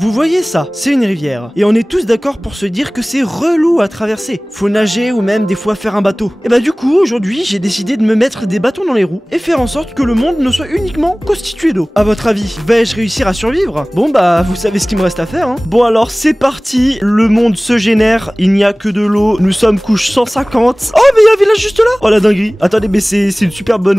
Vous voyez ça C'est une rivière. Et on est tous d'accord pour se dire que c'est relou à traverser. Faut nager ou même des fois faire un bateau. Et bah du coup, aujourd'hui, j'ai décidé de me mettre des bâtons dans les roues et faire en sorte que le monde ne soit uniquement constitué d'eau. À votre avis, vais-je réussir à survivre? Bon bah, vous savez ce qu'il me reste à faire. Hein. Bon alors, c'est parti. Le monde se génère. Il n'y a que de l'eau. Nous sommes couche 150. Oh mais il y a un village juste là Oh la dinguerie. Attendez, mais c'est une super bonne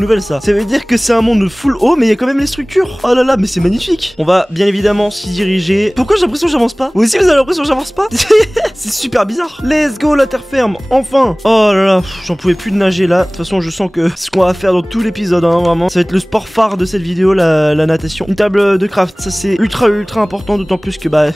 nouvelle ça. Ça veut dire que c'est un monde full eau, mais il y a quand même les structures. Oh là là, mais c'est magnifique. On va bien évidemment s'y diriger pourquoi j'ai l'impression que j'avance pas Vous aussi vous avez l'impression que j'avance pas C'est super bizarre. Let's go la terre ferme, enfin Oh là là, j'en pouvais plus de nager là. De toute façon, je sens que ce qu'on va faire dans tout l'épisode, hein, vraiment. Ça va être le sport phare de cette vidéo, la, natation. Une table de craft, ça c'est ultra ultra important, d'autant plus que bah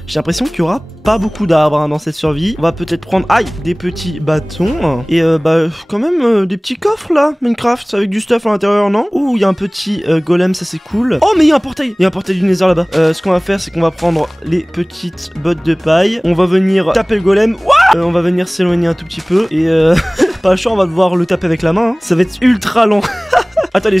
j'ai l'impression qu'il y aura pas beaucoup d'arbres hein, dans cette survie. On va peut-être prendre, aïe, des petits bâtons. Et euh, bah quand même euh, des petits coffres là, Minecraft, avec du stuff à l'intérieur, non Ouh, il y a un petit euh, golem, ça c'est cool. Oh mais il y a un portail, il y a un portail du Nether là-bas. ce qu'on va faire, c'est qu'on va prendre les petites bottes de paille. On va venir taper le golem. Euh, on va venir s'éloigner un tout petit peu. Et euh, pas choix, on va devoir le taper avec la main. Hein. Ça va être ultra long. Attendez,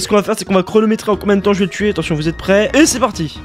ce qu'on va faire, c'est qu'on va chronométrer en combien de temps je vais le tuer. Attention, vous êtes prêts Et c'est parti.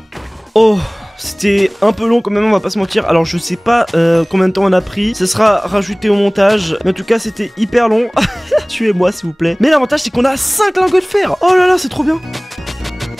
Oh c'était un peu long quand même, on va pas se mentir. Alors je sais pas euh, combien de temps on a pris. Ce sera rajouté au montage. Mais en tout cas, c'était hyper long. Tuez-moi s'il vous plaît. Mais l'avantage, c'est qu'on a 5 lingots de fer. Oh là là, c'est trop bien.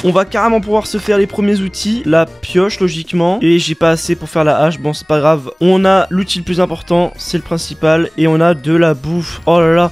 On va carrément pouvoir se faire les premiers outils. La pioche, logiquement. Et j'ai pas assez pour faire la hache. Bon, c'est pas grave. On a l'outil le plus important. C'est le principal. Et on a de la bouffe. Oh là là.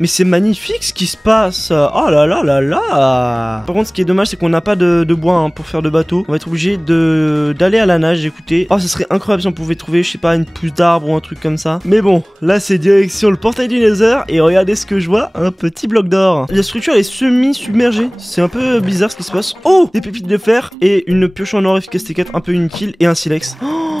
Mais c'est magnifique ce qui se passe. Oh là là là là. Par contre, ce qui est dommage, c'est qu'on n'a pas de, bois hein, pour faire de bateau. On va être obligé d'aller à la nage. Écoutez. Oh, ce serait incroyable si on pouvait trouver, je sais pas, une pousse d'arbre ou un truc comme ça. Mais bon, là, c'est direction le portail du Nether. Et regardez ce que je vois. Un petit bloc d'or. La structure, elle est semi-submergée. C'est un peu bizarre ce qui se passe. Oh Des pépites de fer et une pioche en or efficacité 4 un peu inutile et un silex. Oh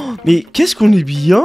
mais qu'est-ce qu'on est bien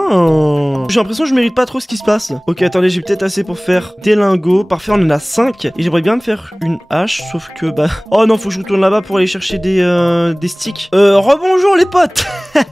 J'ai l'impression que je mérite pas trop ce qui se passe. Ok, attendez, j'ai peut-être assez pour faire des lingots. Parfait, on en a 5. Et j'aimerais bien me faire une hache, sauf que bah... Oh non, faut que je retourne là-bas pour aller chercher des, euh, des sticks. Euh, rebonjour les potes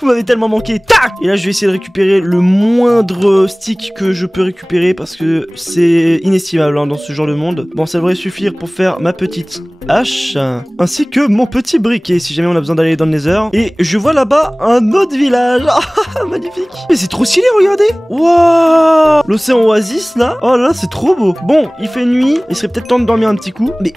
Vous m'avez tellement manqué. Tac Et là, je vais essayer de récupérer le moindre stick que je peux récupérer parce que c'est inestimable hein, dans ce genre de monde. Bon, ça devrait suffire pour faire ma petite hache ainsi que mon petit briquet si jamais on a besoin d'aller dans le nether. Et je vois là-bas un autre village. Ah, magnifique. Mais c'est trop stylé, regardez. Waouh. L'océan oasis là. Oh là, c'est trop beau. Bon, il fait nuit. Il serait peut-être temps de dormir un petit coup. Mais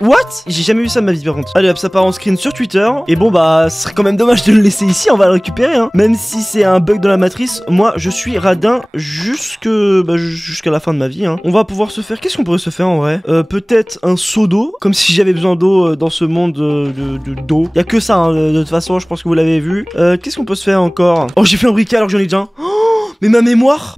what? J'ai jamais vu ça de ma vie par contre. Allez hop, ça part en screen sur Twitter. Et bon bah, ce serait quand même dommage de le laisser ici. On va le récupérer. Hein. Même si c'est un bug dans la matrice, moi je suis radin jusque bah, jusqu'à la fin de ma vie. Hein. On va pouvoir se faire. Qu'est-ce qu'on pourrait se faire en vrai? Euh, Peut-être un seau d'eau. Comme si j'avais besoin d'eau euh, dans ce monde euh, de d'eau. Il y a que ça. Hein, de, toute façon, je pense que vous l'avez vu. Qu'est-ce qu'on peut se faire encore? Oh, j'ai fait un briquet alors que j'en ai déjà un. Oh, mais ma mémoire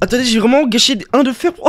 Attendez, j'ai vraiment gâché un de fer.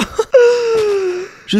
Je,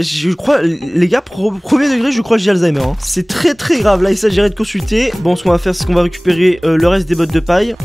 je, crois, les gars, premier degré, je crois que j'ai Alzheimer. Hein. C'est très très grave. Là, il s'agirait de consulter. Bon, ce qu'on va faire, c'est qu'on va récupérer euh, le reste des bottes de paille.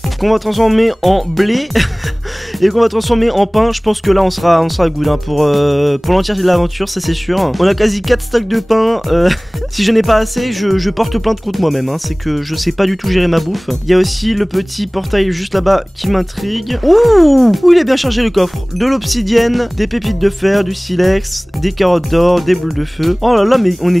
Qu'on va transformer en blé. et qu'on va transformer en pain. Je pense que là on sera, on sera good hein, pour, euh, pour l'entièreté de l'aventure, ça c'est sûr. On a quasi 4 stacks de pain. Euh, si je n'ai pas assez, je, porte plainte contre moi-même. Hein. C'est que je sais pas du tout gérer ma bouffe. Il y a aussi le petit portail juste là-bas qui m'intrigue. Ouh, Ouh, il est bien chargé le coffre? De l'obsidienne, des pépites de fer, du silex, des carottes d'or, des boules de feu. Oh là là, mais on est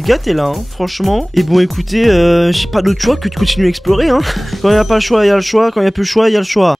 gâté là, hein, franchement. Et bon, écoutez, euh, j'ai pas d'autre choix que de continuer à explorer. Quand il n'y a pas le choix, il y a le choix. Quand il y a peu le choix, il y a le choix.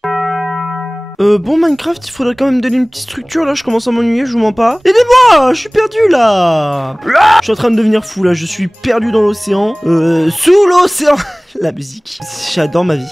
Euh, bon, Minecraft, il faudrait quand même donner une petite structure, là, je commence à m'ennuyer, je vous mens pas. Aidez-moi Je suis perdu, là Je suis en train de devenir fou, là, je suis perdu dans l'océan. Euh, sous l'océan La musique. J'adore ma vie.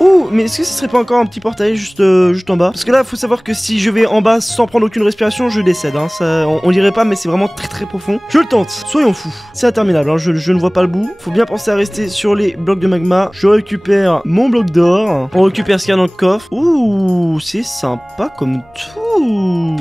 Ouh, mais est-ce que ce serait pas encore un petit portail juste, euh, juste en bas? Parce que là, faut savoir que si je vais en bas sans prendre aucune respiration, je décède. Hein. Ça, on, dirait pas, mais c'est vraiment très très profond. Je le tente, soyons fous. C'est interminable, hein. je, je, ne vois pas le bout. Faut bien penser à rester sur les blocs de magma. Je récupère mon bloc d'or. On récupère ce qu'il y a dans le coffre. Ouh, c'est sympa comme tout.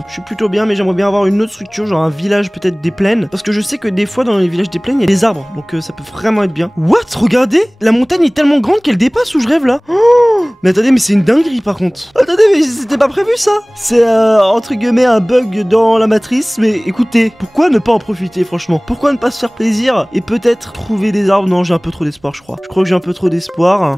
Je suis plutôt bien, mais j'aimerais bien avoir une autre structure, genre un village peut-être des plaines. Parce que je sais que des fois, dans les villages des plaines, il y a des arbres. Donc euh, ça peut vraiment être bien. What? Regardez La montagne est tellement grande qu'elle dépasse où je rêve là. Oh mais attendez, mais c'est une dinguerie par contre. Attendez, mais c'était pas prévu ça. C'est euh, entre guillemets un bug dans la matrice. Mais écoutez, pourquoi ne pas en profiter franchement? Pourquoi ne pas se faire plaisir et peut-être trouver des arbres? Non, j'ai un peu trop d'espoir, je crois. Je crois que j'ai un peu trop d'espoir.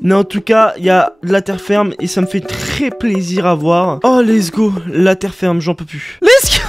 Mais en tout cas, il y a de la terre ferme et ça me fait très plaisir à voir. Oh, let's go, la terre ferme, j'en peux plus. Let's go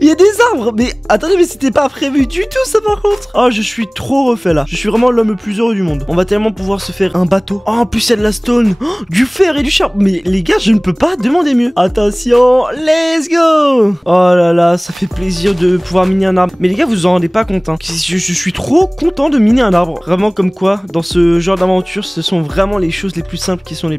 Il y a des arbres Mais attendez, mais c'était pas prévu du tout ça par contre Oh, je suis trop refait là. Je suis vraiment l'homme le plus heureux du monde. On va tellement pouvoir se faire un bateau. Oh, en plus il y a de la stone. Oh, du fer et du charbon. Mais les gars, je ne peux pas demander mieux. Attention, let's go Oh là là, ça fait plaisir de pouvoir miner un arbre. Mais les gars, vous en rendez pas compte. Hein. Je, suis trop content de miner un arbre. Vraiment comme quoi, dans ce genre d'aventure, ce sont vraiment les choses les plus simples qui sont les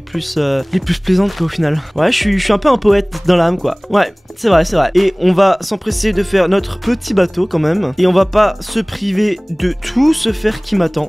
plus, euh, les plus plaisantes qu'au final. Ouais, je suis, un peu un poète dans l'âme quoi. Ouais, c'est vrai, c'est vrai. Et on s'empresser de faire notre petit bateau quand même. Et on va pas se priver de tout ce fer qui m'attend.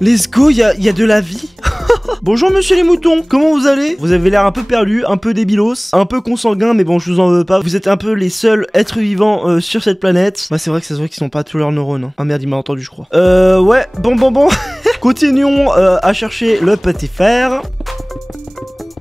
Let's go, il y y a de la vie Bonjour monsieur les moutons, comment vous allez? Vous avez l'air un peu perdu, un peu débilos, un peu consanguin, mais bon je vous en veux pas. Vous êtes un peu les seuls êtres vivants euh, sur cette planète. Ouais c'est vrai que ça se voit qu'ils sont pas tous leurs neurones. Hein. Ah merde il m'a entendu je crois. Euh ouais, bon bon bon. Continuons euh, à chercher le petit fer.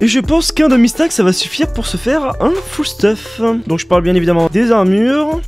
Et je pense qu'un de stack ça va suffire pour se faire un full stuff. Donc je parle bien évidemment des armures,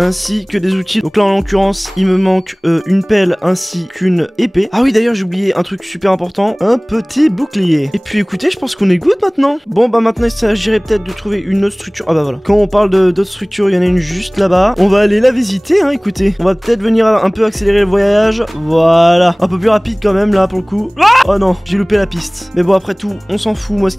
ainsi que des outils. Donc là en l'occurrence il me manque euh, une pelle ainsi qu'une épée. Ah oui d'ailleurs j'ai oublié un truc super important, un petit bouclier. Et puis écoutez je pense qu'on est good maintenant. Bon bah maintenant il s'agirait peut-être de trouver une autre structure. Ah bah voilà. Quand on parle d'autres structures il y en a une juste là-bas. On va aller la visiter hein écoutez. On va peut-être venir un peu accélérer le voyage. Voilà. Un peu plus rapide quand même là pour le coup. Oh non j'ai loupé la piste. Mais bon après tout on s'en fout. Moi ce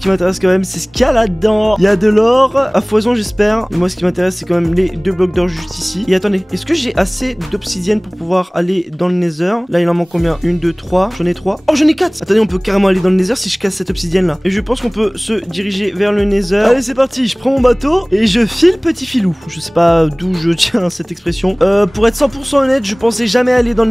qui m'intéresse quand même c'est ce qu'il y a là-dedans. Il y a de l'or à foison j'espère. Moi ce qui m'intéresse c'est quand même les deux blocs d'or juste ici. Et attendez, est-ce que j'ai assez d'obsidienne pour pouvoir aller dans le nether? Là, il en manque combien? Une, deux, trois. J'en ai trois. Oh, j'en ai quatre Attendez, on peut carrément aller dans le nether si je casse cette obsidienne là. Et je pense qu'on peut se diriger vers le nether. Allez, c'est parti. Je prends mon bateau et je file petit filou. Je sais pas d'où je tiens cette expression. Euh, pour être 100% honnête, je pensais jamais aller dans le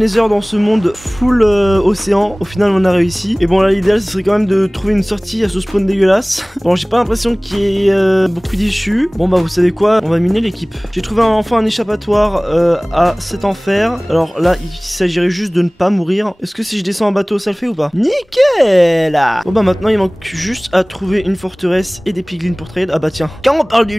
nether dans ce monde full euh, océan. Au final, on a réussi. Et bon, là, l'idéal, ce serait quand même de trouver une sortie à ce spawn dégueulasse. Bon, j'ai pas l'impression qu'il y ait euh, beaucoup d'issues. Bon, bah, vous savez quoi? On va miner l'équipe. J'ai trouvé enfin un échappatoire euh, à cet enfer. Alors là, il s'agirait juste de ne pas mourir. Est-ce que si je descends en bateau, ça le fait ou pas Nickel Bon bah maintenant, il manque juste à trouver une forteresse et des piglins pour trade. Ah bah tiens, quand on parle du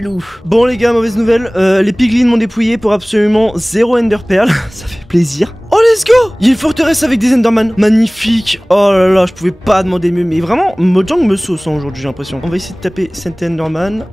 loup Bon les gars, mauvaise nouvelle, euh, les piglins m'ont dépouillé pour absolument zéro ender pearl. ça fait plaisir. Oh let's go Il y a une forteresse avec des enderman. Magnifique Oh là là, je pouvais pas demander mieux. Mais vraiment, Mojang me sauce hein, aujourd'hui, j'ai l'impression. On va essayer de taper saint enderman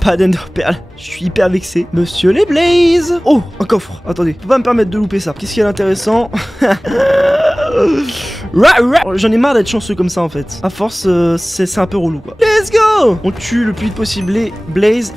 pas d'enderpearl. Je suis hyper vexé. Monsieur les Blaze Oh, un coffre. Attendez, faut pas me permettre de louper ça. Qu'est-ce qu'il y a d'intéressant J'en ai marre d'être chanceux comme ça en fait. À force, euh, c'est un peu relou quoi. Let's go On tue le plus vite possible les Blaze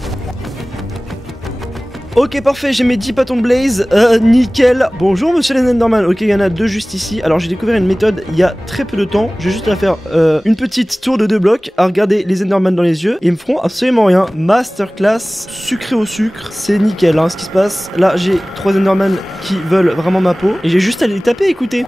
Ok parfait, j'ai mes 10 patons de blaze, euh, nickel. Bonjour monsieur les Enderman, ok il y en a deux juste ici. Alors j'ai découvert une méthode il y a très peu de temps. Je vais juste à faire euh, une petite tour de deux blocs, à regarder les Enderman dans les yeux. Ils me feront absolument rien. Masterclass, sucré au sucre, c'est nickel hein, ce qui se passe. Là j'ai trois Enderman qui veulent vraiment ma peau. Et j'ai juste à les taper, écoutez.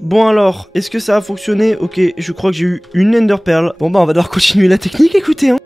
Bon alors, est-ce que ça a fonctionné? Ok, je crois que j'ai eu une Ender Pearl. Bon bah on va devoir continuer la technique, écoutez hein.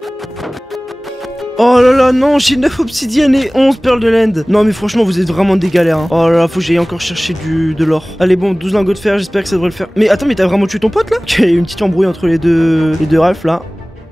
Oh là là, non, j'ai 9 obsidiennes et 11 perles de land. Non, mais franchement, vous êtes vraiment des galères. Hein. Oh là là, faut que j'aille encore chercher du, de l'or. Allez, bon, 12 lingots de fer, j'espère que ça devrait le faire. Mais attends, mais t'as vraiment tué ton pote là? Il y a une petite embrouille entre les deux, les deux Ralph là.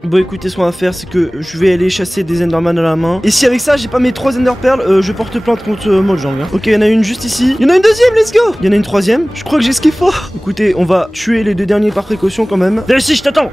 Bon écoutez ce qu'on va faire c'est que je vais aller chasser des Enderman à la main Et si avec ça j'ai pas mes 3 Ender euh, je porte plainte contre euh, Mojang hein. Ok il y en a une juste ici Il y en a une deuxième let's go Il y en a une troisième Je crois que j'ai ce qu'il faut Écoutez on va tuer les deux derniers par précaution quand même ici je t'attends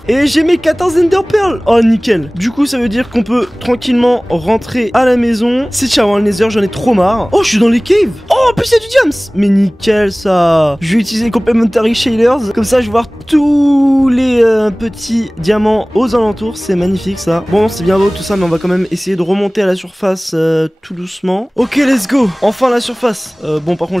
et j'ai mes 14 Ender Pearl Oh nickel. Du coup ça veut dire qu'on peut tranquillement rentrer à la maison. C'est ciao le nether j'en ai trop marre. Oh je suis dans les caves. Oh en plus il y a du diams Mais nickel ça. Je vais utiliser complementary shaders. Comme ça je vais voir tous les euh, petits diamants aux alentours. C'est magnifique ça. Bon c'est bien beau tout ça mais on va quand même essayer de remonter à la surface euh, tout doucement. Ok let's go. Enfin la surface. Euh, Bon par contre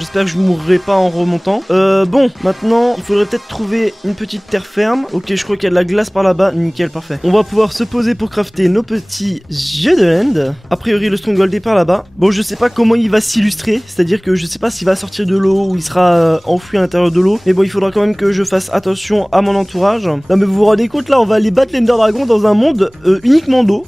j'espère que je mourrai pas en remontant. Bon maintenant il faudrait peut-être trouver une petite terre ferme. Ok je crois qu'il y a de la glace par là-bas, nickel, parfait. On va pouvoir se poser pour crafter nos petits yeux de land. A priori, le stronghold est par là-bas. Bon, je sais pas comment il va s'illustrer, c'est-à-dire que je sais pas s'il va sortir de l'eau ou il sera euh, enfoui à l'intérieur de l'eau. Mais bon, il faudra quand même que je fasse attention à mon entourage. Non, mais vous vous rendez compte, là, on va aller battre l'Ender Dragon dans un monde euh, uniquement d'eau.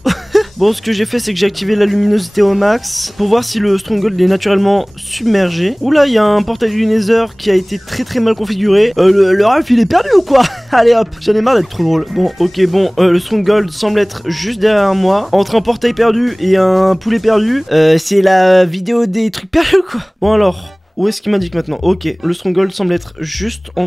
Bon, ce que j'ai fait, c'est que j'ai activé la luminosité au max pour voir si le Stronghold est naturellement submergé. Oula, il y a un portail du Nether qui a été très très mal configuré. Euh, le, le Ralph, il est perdu ou quoi? Allez hop, j'en ai marre d'être trop drôle. Bon, ok, bon, euh, le Stronghold semble être juste derrière moi. Entre un portail perdu et un poulet perdu, euh, c'est la vidéo des trucs perdus quoi? Bon alors, Où est-ce qu'il m'indique maintenant Ok, le stronghold semble être juste en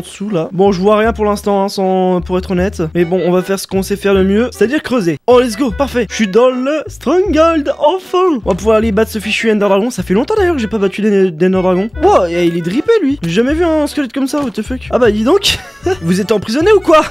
dessous là. Bon, je vois rien pour l'instant, hein, sans pour être honnête. Mais bon, on va faire ce qu'on sait faire le mieux, c'est-à-dire creuser. Oh, let's go, parfait. Je suis dans le stronghold, enfin. On va pouvoir aller battre ce fichu Ender Dragon. Ça fait longtemps d'ailleurs que j'ai pas battu l'Ender Dragon. Wow, il est drippé lui. J'ai jamais vu un squelette comme ça, what the fuck. Ah bah dis donc, vous êtes emprisonné ou quoi?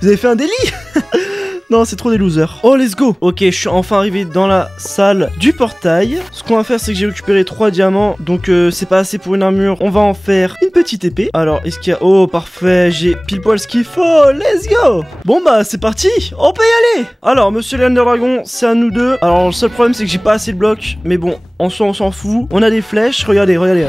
Vous avez fait un délit? Non, c'est trop des losers. Oh, let's go. Ok, je suis enfin arrivé dans la salle du portail. Ce qu'on va faire, c'est que j'ai récupéré 3 diamants. Donc, euh, c'est pas assez pour une armure. On va en faire une petite épée. Alors, est-ce qu'il y a... Oh, parfait. J'ai pile poil ce qu'il faut. Let's go. Bon, bah, c'est parti. On peut y aller. Alors, monsieur Leander Dragon, c'est à nous deux. Alors, le seul problème, c'est que j'ai pas assez de blocs. Mais bon, en soi, on s'en fout. On a des flèches. Regardez, regardez.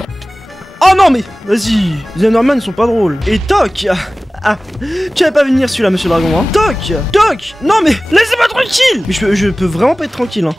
Oh non mais Vas-y Les Enderman sont pas drôles Et toc Ah Tu avais pas venir celui-là monsieur dragon hein Toc Toc Non mais Laissez-moi tranquille Mais je peux, je peux vraiment pas être tranquille hein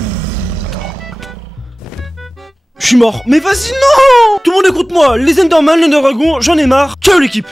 je suis mort. Mais vas-y, non Tout le monde écoute moi. Les Enderman, l'Ender Dragon, j'en ai marre. Ciao l'équipe